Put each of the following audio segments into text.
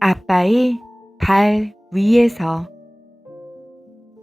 아빠의 발 위에서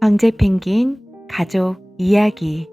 황제 펭귄 가족 이야기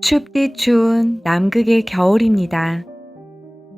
춥디 추운 남극의 겨울입니다.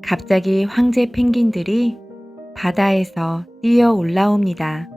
갑자기 황제 펭귄들이 바다에서 뛰어 올라옵니다.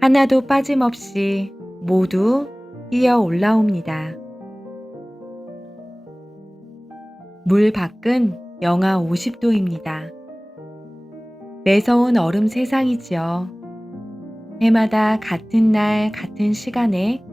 하나도 빠짐없이 모두 뛰어 올라옵니다. 물 밖은 영하 50도입니다. 매서운 얼음 세상이지요. 해마다 같은 날 같은 시간에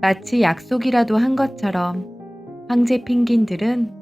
마치 약속이라도 한 것처럼 황제 펭귄들은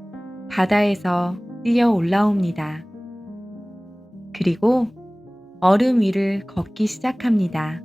바다에서 뛰어 올라옵니다. 그리고 얼음 위를 걷기 시작합니다.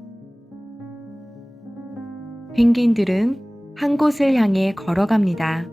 펭귄들은 한 곳을 향해 걸어갑니다.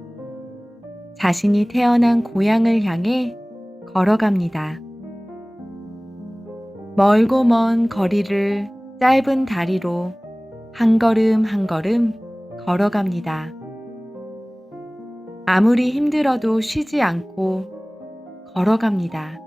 자신이 태어난 고향을 향해 걸어갑니다. 멀고 먼 거리를 짧은 다리로 한 걸음 한 걸음 걸어갑니다. 아무리 힘들어도 쉬지 않고 걸어갑니다.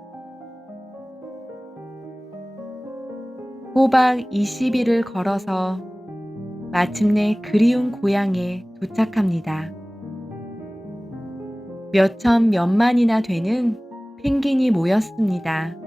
호박 20일을 걸어서 마침내 그리운 고향에 도착합니다. 몇천 몇만이나 되는 펭귄이 모였습니다.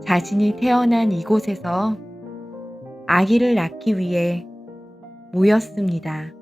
자신이 태어난 이곳에서 아기를 낳기 위해 모였습니다.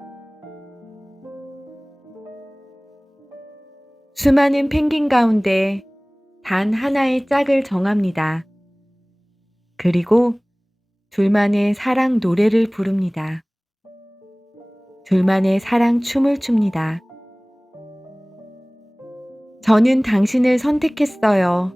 수많은 펭귄 가운데 단 하나의 짝을 정합니다. 그리고 둘만의 사랑 노래를 부릅니다. 둘만의 사랑 춤을 춥니다. 저는 당신을 선택했어요.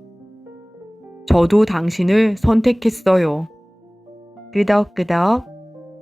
저도 당신을 선택했어요. 끄덕끄덕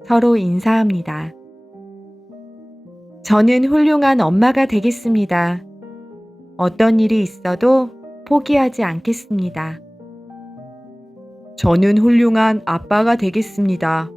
서로 인사합니다. 저는 훌륭한 엄마가 되겠습니다. 어떤 일이 있어도 포기하지 않겠습니다. 저는 훌륭한 아빠가 되겠습니다.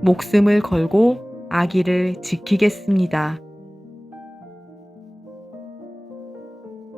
목숨을 걸고 아기를 지키겠습니다.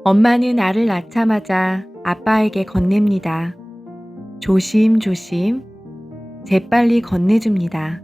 엄마는 알을 낳자마자 아빠에게 건넵니다. 조심조심 재빨리 건네줍니다.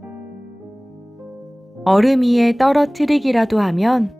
얼음 위에 떨어뜨리기라도 하면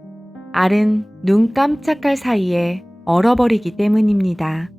알은 눈 깜짝할 사이에 얼어버리기 때문입니다.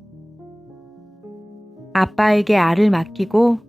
아빠에게 알을 맡기고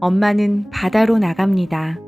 엄마는 바다로 나갑니다.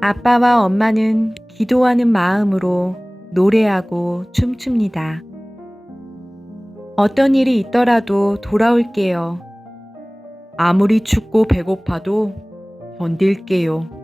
아빠와 엄마는 기도하는 마음으로 노래하고 춤춥니다. 어떤 일이 있더라도 돌아올게요. 아무리 춥고 배고파도 견딜게요.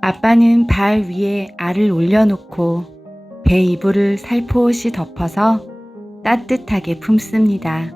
아빠는 발 위에 알을 올려놓고 배 이불을 살포시 덮어서 따뜻하게 품습니다.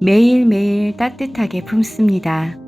매일매일 따뜻하게 품습니다.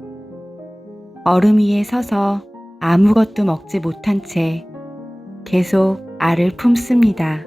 얼음 위에 서서 아무것도 먹지 못한 채 계속 알을 품습니다.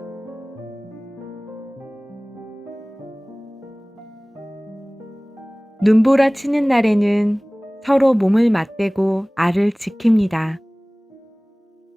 눈보라 치는 날에는 서로 몸을 맞대고 알을 지킵니다.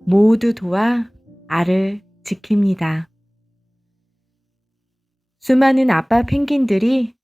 모두 도와 알을 지킵니다. 수많은 아빠 펭귄들이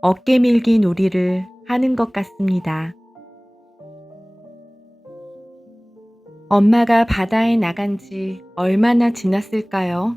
어깨 밀기 놀이를 하는 것 같습니다. 엄마가 바다에 나간 지 얼마나 지났을까요?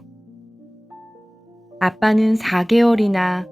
아빠는 4개월이나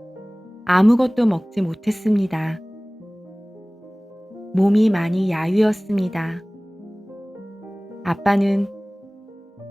아무것도 먹지 못했습니다. 몸이 많이 야위었습니다. 아빠는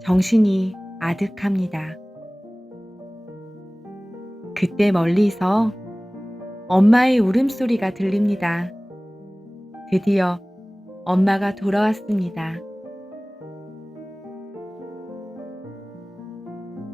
정신이 아득합니다. 그때 멀리서 엄마의 울음소리가 들립니다. 드디어 엄마가 돌아왔습니다.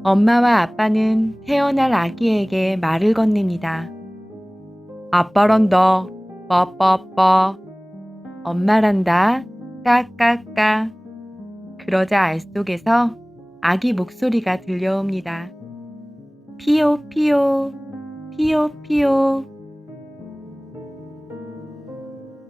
엄마와 아빠는 태어날 아기에게 말을 건넵니다. 아빠란다. 빠빠빠. 엄마란다. 까까까. 그러자 알 속에서 아기 목소리가 들려옵니다. 피요 피요 피요 피요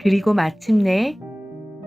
그리고 마침내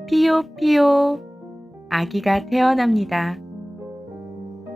피요피요 아기가 태어납니다.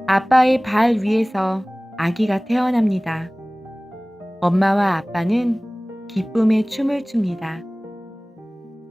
아빠의 발 위에서 아기가 태어납니다. 엄마와 아빠는 기쁨의 춤을 춥니다.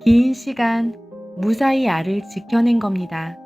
긴 시간 무사히 알을 지켜낸 겁니다.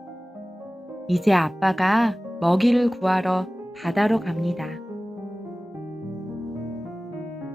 이제 아빠가 먹이를 구하러 바다로 갑니다.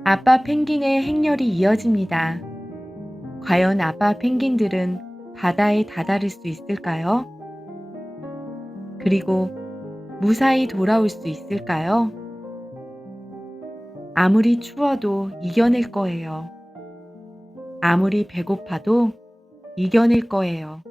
아빠 펭귄의 행렬이 이어집니다. 과연 아빠 펭귄들은 바다에 다다를 수 있을까요? 그리고 무사히 돌아올 수 있을까요? 아무리 추워도 이겨낼 거예요. 아무리 배고파도 이겨낼 거예요.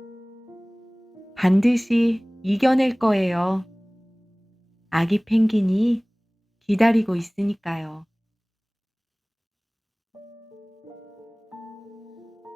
반드시 이겨낼 거예요. 아기 펭귄이 기다리고 있으니까요.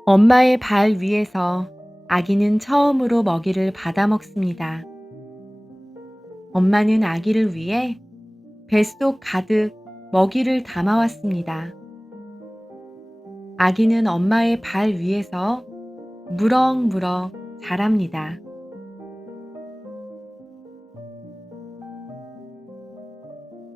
엄마의 발 위에서 아기는 처음으로 먹이를 받아 먹습니다. 엄마는 아기를 위해 뱃속 가득 먹이를 담아왔습니다. 아기는 엄마의 발 위에서 무럭무럭 자랍니다.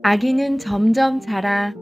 아기는 점점 자라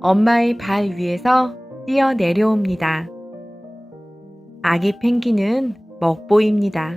엄마의 발 위에서 뛰어 내려옵니다. 아기 펭귄은 먹보입니다.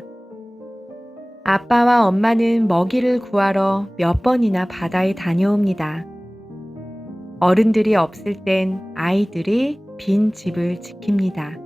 아빠와 엄마는 먹이를 구하러 몇 번이나 바다에 다녀옵니다. 어른들이 없을 땐 아이들이 빈 집을 지킵니다.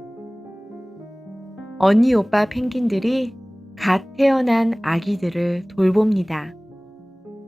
언니 오빠 펭귄들이 갓 태어난 아기들을 돌봅니다.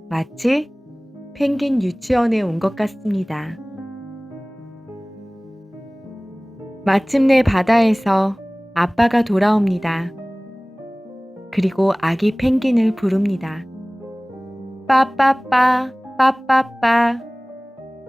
마치 펭귄 유치원에 온 것 같습니다. 마침내 바다에서 아빠가 돌아옵니다. 그리고 아기 펭귄을 부릅니다. 빠빠빠, 빠빠빠.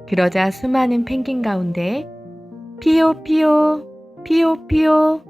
그러자 수많은 펭귄 가운데 피요피요, 피요피요.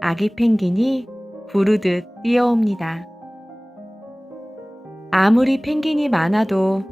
아기 펭귄이 부르듯 뛰어옵니다. 아무리 펭귄이 많아도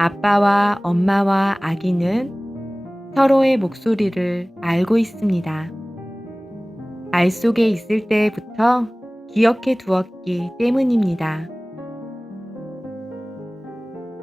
아빠와 엄마와 아기는 서로의 목소리를 알고 있습니다. 알 속에 있을 때부터 기억해 두었기 때문입니다.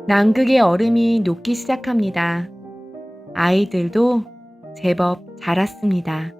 남극의 얼음이 녹기 시작합니다. 아이들도 제법 자랐습니다.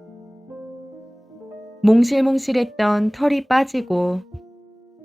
몽실몽실했던 털이 빠지고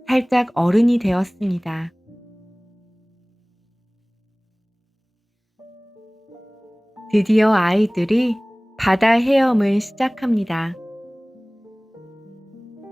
살짝 어른이 되었습니다. 드디어 아이들이 바다 헤엄을 시작합니다.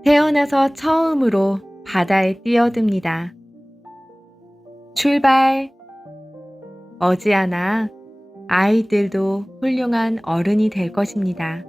태어나서 처음으로 바다에 뛰어듭니다. 출발! 어지않아 아이들도 훌륭한 어른이 될 것입니다.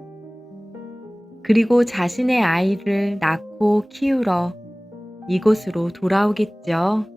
그리고 자신의 아이를 낳고 키우러 이곳으로 돌아오겠죠.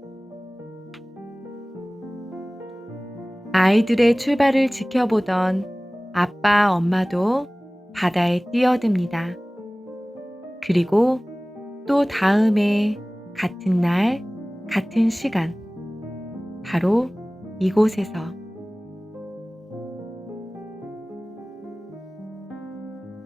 아이들의 출발을 지켜보던 아빠, 엄마도 바다에 뛰어듭니다. 그리고 또 다음에 같은 날, 같은 시간, 바로 이곳에서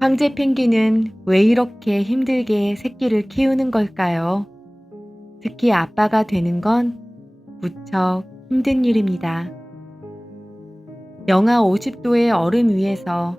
황제 펭귄은 왜 이렇게 힘들게 새끼를 키우는 걸까요? 특히 아빠가 되는 건 무척 힘든 일입니다. 영하 50도의 얼음 위에서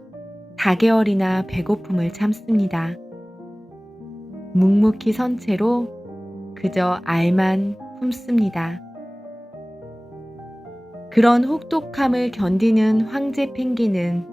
4개월이나 배고픔을 참습니다. 묵묵히 선 채로 그저 알만 품습니다. 그런 혹독함을 견디는 황제 펭귄은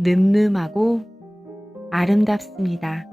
늠름하고 아름답습니다.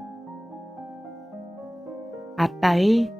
아빠의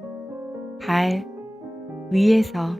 발 위에서